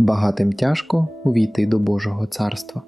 багатим тяжко увійти до Божого царства.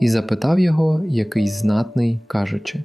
І запитав його якийсь знатний, кажучи: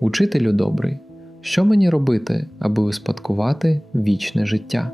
Учителю добрий, що мені робити, аби успадкувати вічне життя?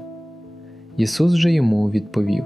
Ісус же йому відповів: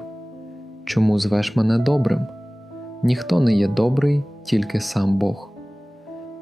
Чому звеш мене добрим? Ніхто не є добрий, тільки сам Бог.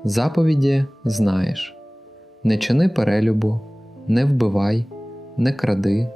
Заповіді знаєш: не чини перелюбу, не вбивай, не кради,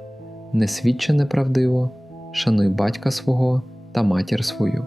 не свідчи неправдиво, шануй батька свого та матір свою.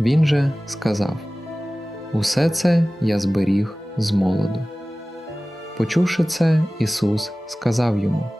Він же сказав: Усе це я зберіг з молоду. Почувши це, Ісус сказав йому: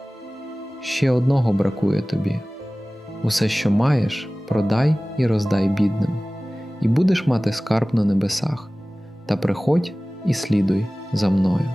Ще одного бракує тобі. Усе, що маєш, продай і роздай бідним, і будеш мати скарб на небесах, та приходь і слідуй за мною.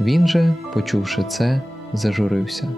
Він же, почувши це, зажурився,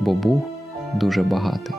бо був дуже багатий.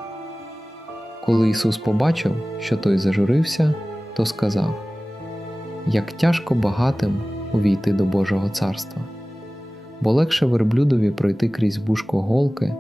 Коли Ісус побачив, що той зажурився, то сказав: Як тяжко багатим увійти до Божого царства, бо легше верблюдові пройти крізь бушко голки,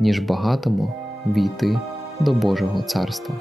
ніж багатому війти до Божого царства.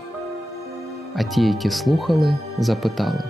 А ті, які слухали, запитали: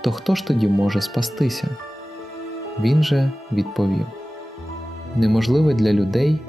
То хто ж тоді може спастися? Він же відповів: Неможливе для людей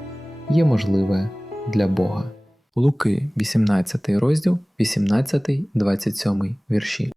є можливе для Бога. Луки, 18 розділ, 18-27 вірші.